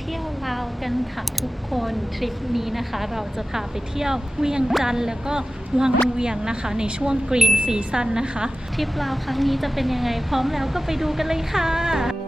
เที่ยวลาวกันค่ะทุกคนทริปนี้นะคะ เราจะพาไปเที่ยวเวียงจันทร์แล้วก็วังเวียงนะคะ ในช่วงกรีนซีซั่นนะคะทริปลาวครั้งนี้จะเป็นยังไงพร้อมแล้วก็ไปดูกันเลยค่ะ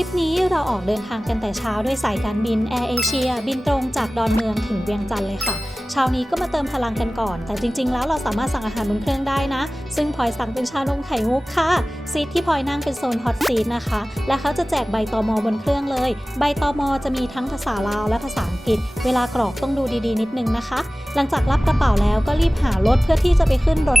ริปนี้เราออกเดินทางกันแต่เช้าด้วยสายการบินแอร์เอเชียบินตรงจากดอนเมืองถึงเวียงจันทร์เลยค่ะ เช้านี้ก็มาเติมพลังกันก่อน แต่จริง ๆ แล้วเราสามารถสั่งอาหารบนเครื่องได้นะ ซึ่งพลอยสั่งเป็นชานมไข่มุกค่ะ ซีทที่พลอยนั่งเป็นโซนฮอตซีทนะคะ และเขาจะแจกใบตอมอบนเครื่องเลย ใบตอมอจะมีทั้งภาษาลาวและภาษาอังกฤษ เวลากรอกต้องดูดีๆ นิดนึงนะคะ หลังจากรับกระเป๋าแล้วก็รีบหารถเพื่อที่จะไปขึ้นรถ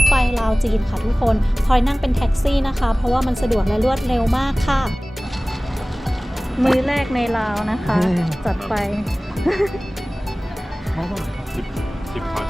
ไฟลาวจีนค่ะทุกคนพลอยนั่งเป็นแท็กซี่นะคะ เพราะว่ามันสะดวกและรวดเร็วมากค่ะ มือแรกในลาวนะคะ จัดไป สิบสิบพัน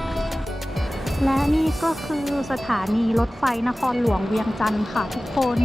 และนี่ก็คือสถานีรถไฟนครหลวงเวียงจันทร์ค่ะทุกคน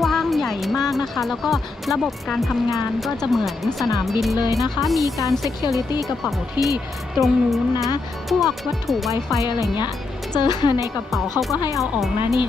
กว้างใหญ่มากนะคะ แล้วก็ระบบการทำงานก็จะเหมือนสนามบินเลยนะคะ มีการ Security กระเป๋าที่ตรงนู้นนะ พวกวัตถุ Wi-Fi อะไรเงี้ย เจอในกระเป๋าเขาก็ให้เอาออกนะนี่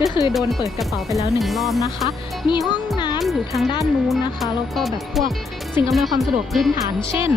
ก็คือโดนเปิดกระเป๋าไปแล้วหนึ่งรอบนะคะ มีห้องน้ำ อยู่ทางด้านนู้นนะคะ แล้วก็แบบพวกสิ่งอำนวยความสะดวกพื้นฐาน เช่น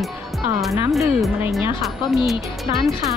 น้ำดื่มอะไรเงี้ยค่ะ ก็มีร้านค้า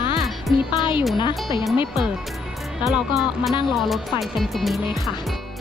มีป้ายอยู่นะ แต่ยังไม่เปิด แล้วเราก็มานั่งรอรถไฟกันตรงนี้เลยค่ะ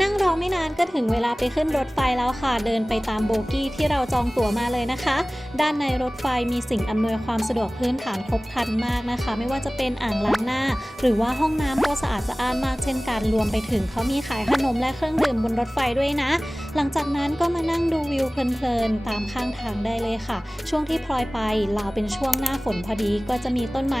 นั่งรอไม่นานก็ถึงเวลาไปขึ้นรถไฟแล้วค่ะ เดินไปตามโบกี้ที่เราจองตั๋วมาเลยนะคะ ด้านในรถไฟมีสิ่งอำนวยความสะดวกพื้นฐานครบครันมากนะคะ ไม่ว่าจะเป็นอ่างล้างหน้า หรือว่าห้องน้ำก็สะอาดสะอ้านมากเช่นกันรวมไปถึงเขามีขายขนมและเครื่องดื่มบนรถไฟด้วยนะ หลังจากนั้นก็มานั่งดูวิวเพลินๆตามข้างทางได้เลยค่ะ ช่วงที่พลอยไปลาวเป็นช่วงหน้าฝนพอดี ก็จะมีต้นไม้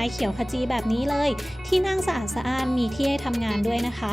เขียวขจีแบบนี้เลย ที่นั่งสะอาดสะอ้านมีที่ให้ทำงานด้วยนะคะ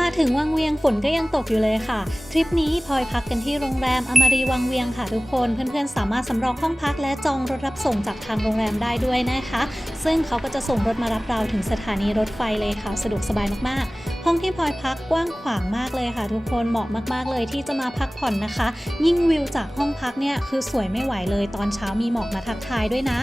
มาถึงวังเวียงฝนก็ยังตกอยู่เลยค่ะ ทริปนี้พลอยพักกันที่โรงแรมอมารีวังเวียงค่ะทุกคนเพื่อนๆ สามารถสำรองห้องพักและจองรถรับส่งจากทางโรงแรมได้ด้วยนะคะ ซึ่งเขาก็จะส่งรถมารับเราถึงสถานีรถไฟเลยค่ะ สะดวกสบายมากๆ ห้องที่พลอยพักกว้างขวางมากเลยค่ะ ทุกคนเหมาะมากๆเลยที่จะมาพักผ่อนนะคะ ยิ่งวิวจากห้องพักเนี่ยคือสวยไม่ไหวเลยตอนเช้ามีหมอกมาทักทายด้วยนะ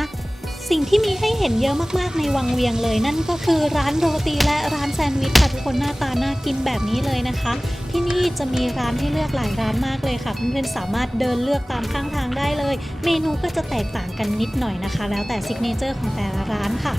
สิ่งที่มีให้เห็นเยอะมากๆในวังเวียงเลย นั่นก็คือร้านโรตีและร้านแซนด์วิชค่ะทุกคนหน้าตาน่ากินแบบนี้เลยนะคะ ที่นี่จะมีร้านให้เลือกหลายร้านมากเลยค่ะเพื่อนๆสามารถเดินเลือกตามข้างทางได้เลย เมนูก็จะแตกต่างกันนิดหน่อยนะคะ แล้วแต่ซิกเนเจอร์ของแต่ละร้านค่ะ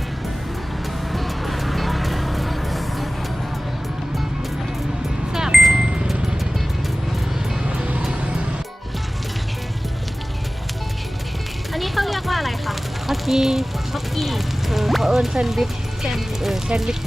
อันนี้เขาเรียกว่าอะไรคะ ฮักกี้ฮอกกี้เออเขาเอิญแซนด์วิชแซนด์วิชเออแซนด์วิช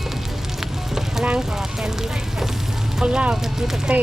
พลังสลัดแซนด์วิชคนลาวก็คือปาเต้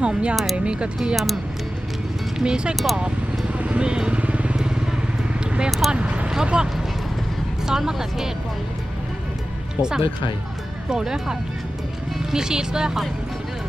หอมใหญ่ มีกระเทียม มีไส้กรอก มีเบคอนแล้วพวกซอสมะเขือเทศ โปะด้วยไข่โปรด้วยค่ะ มีชีสด้วยค่ะ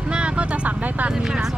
หน้าก็จะสั่งได้ตามนี้นะ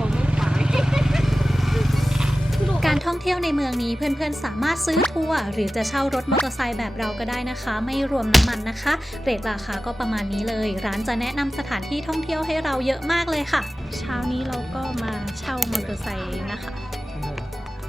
การท่องเที่ยวในเมืองนี้เพื่อนๆ สามารถซื้อทัวร์หรือจะเช่ารถมอเตอร์ไซค์แบบเราก็ได้นะคะ ไม่รวมน้ำมันนะคะ เรทราคาก็ประมาณนี้เลย ร้านจะแนะนำสถานที่ท่องเที่ยวให้เราเยอะมากเลยค่ะ เช้านี้เราก็มาเช่ามอเตอร์ไซค์นะคะ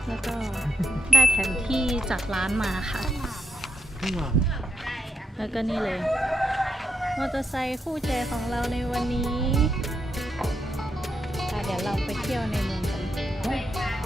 แล้วก็ได้แผนที่จากร้านมาค่ะ แล้วก็นี่เลย มอเตอร์ไซค์คู่ใจของเราในวันนี้อ่เดี๋ยวเราไปเที่ยวในเมืองกัน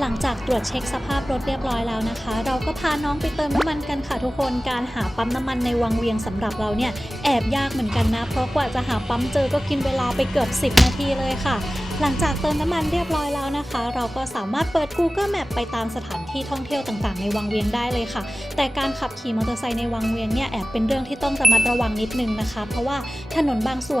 หลังจากตรวจเช็คสภาพรถเรียบร้อยแล้วนะคะ เราก็พาน้องไปเติมน้ำมันกันค่ะทุกคนการหาปั๊มน้ำมันในวังเวียงสำหรับเราเนี่ยแอบยากเหมือนกันนะ เพราะกว่าจะหาปั๊มเจอก็กินเวลาไปเกือบ 10 นาทีเลยค่ะ หลังจากเติมน้ำมันเรียบร้อยแล้วนะคะ เราก็สามารถเปิด Google Map ไปตามสถานที่ท่องเที่ยวต่างๆ ในวังเวียงได้เลยค่ะ แต่การขับขี่มอเตอร์ไซค์ในวังเวียงเนี่ยแอบเป็นเรื่องที่ต้องระมัดระวังนิดนึงนะคะ เพราะว่าถนนบางส่ว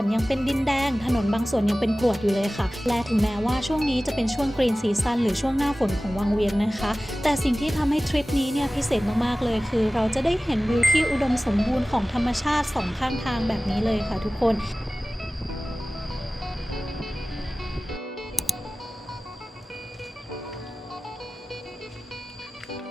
นยังเป็นดินแดง ถนนบางส่วนยังเป็นกรวดอยู่เลยค่ะ และถึงแม้ว่าช่วงนี้จะเป็นช่วงกรีนซีซันหรือช่วงหน้าฝนของวังเวียงนะคะ แต่สิ่งที่ทำให้ทริปนี้เนี่ยพิเศษมากๆเลยคือ เราจะได้เห็นวิวที่อุดมสมบูรณ์ของธรรมชาติสองข้างทางแบบนี้เลยค่ะทุกคน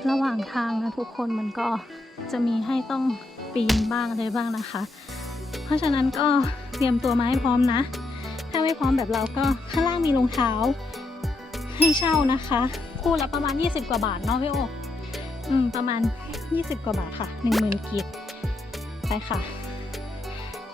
ระหว่างทางนะทุกคนมันก็จะมีให้ต้องปีนบ้างอะไรบ้างนะคะ เพราะฉะนั้นก็เตรียมตัวมาให้พร้อมนะ ถ้าไม่พร้อมแบบเราก็ข้างล่างมีรองเท้า ให้เช่านะคะ คู่ละประมาณ 20 กว่าบาทเนาะพี่โออืมประมาณ 20 กว่าบาทค่ะ 10,000กีบไปค่ะ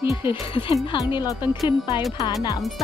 นี่คือเส้นทางที่เราต้องขึ้นไปผาหนามไซ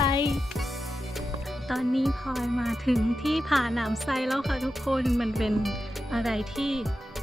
ตอนนี้พลอยมาถึงที่ผาหนามไซแล้วค่ะทุกคนมันเป็น อะไรที่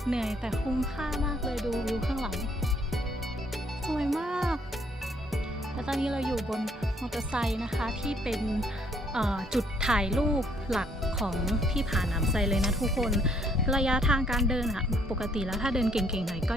เหนื่อยแต่คุ้มค่ามากเลยดูวิวข้างหลัง สวยมาก และตอนนี้เราอยู่บนมอเตอร์ไซค์นะคะที่เป็นจุดถ่ายรูปหลักของที่ผาหนามไซเลยนะทุกคนระยะทางการเดินอะปกติแล้วถ้าเดินเก่งๆหน่อยก็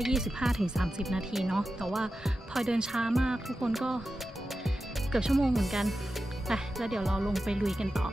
25-30 นาทีเนาะแต่ว่าพอเดินช้ามากทุกคนก็เกือบชั่วโมงเหมือนกันไปแล้วเดี๋ยวเราลงไปลุยกันต่อ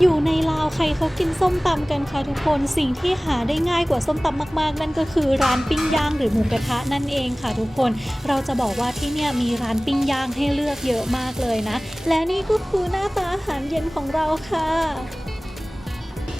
อยู่ในลาวใครเขากินส้มตำกันคะทุกคนสิ่งที่หาได้ง่ายกว่าส้มตำมากๆ นั่นก็คือร้านปิ้งย่างหรือหมูกระทะนั่นเองค่ะทุกคน เราจะบอกว่าที่เนี่ยมีร้านปิ้งย่างให้เลือกเยอะมากเลยนะ และนี่ก็คือหน้าตาอาหารเย็นของเราค่ะ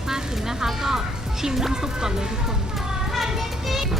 มาถึงนะคะก็ชิมน้ำซุปก่อนเลยทุกคน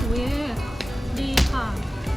อุ้ยดีค่ะ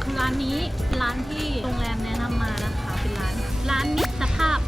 คือร้านนี้ร้านที่โรงแรมแนะนำมานะคะเป็นร้าน ร้านมิตรภาพ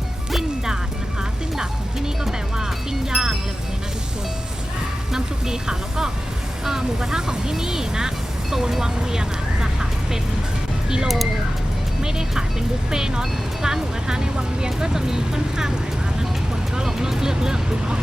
สิ้นดาดนะคะ สิ้นดาดของที่นี่ก็แปลว่าปิ้งย่างอะไรแบบนี้นะทุกคน น้ำซุปดีค่ะ แล้วก็หมูกระทะของที่นี่นะโซนวังเวียงอะจะขายเป็นกิโล ไม่ได้ขายเป็นบุฟเฟ่เนาะร้านหมูกระทะในวังเวียงก็จะมีค่อนข้างหลายร้านนะทุกคนก็ลองเลือกเลือกเลือกดูเนาะ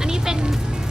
อันนี้เป็น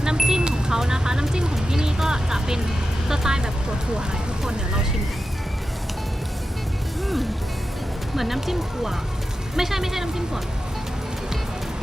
น้ำจิ้มของเขานะคะ น้ำจิ้มของที่นี่ก็จะเป็นสไตล์แบบถั่วๆหน่อยทุกคนเดี๋ยวเราชิมกันเหมือนน้ำจิ้มถั่ว ไม่ใช่ไม่ใช่น้ำจิ้มถั่ว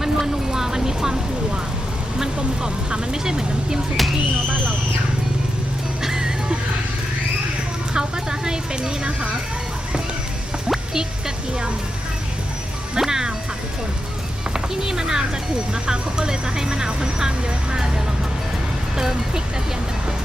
มันนัวนัวมันมีความถั่ว มันกลมกล่อมค่ะ มันไม่ใช่เหมือนน้ำจิ้มซุกี้เนาะบ้านเรา เขาก็จะให้เป็นนี่นะคะพริกกระเทียมมะนาวค่ะทุกคน ที่นี่มะนาวจะถูกนะคะเขาก็เลยจะให้มะนาวค่อนข้างเยอะมากเดี๋ยวเรามาเติมพริกกระเทียมกันก่อน